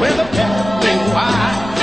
with a peppering wine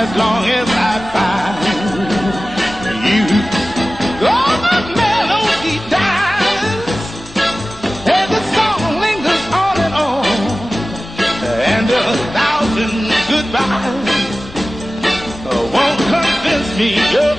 as long as I find you. Oh, the melody dies and the song lingers on and on and a thousand goodbyes won't convince me.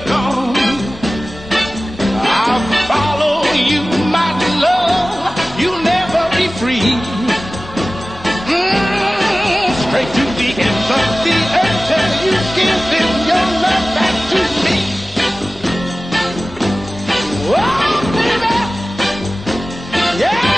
Yeah!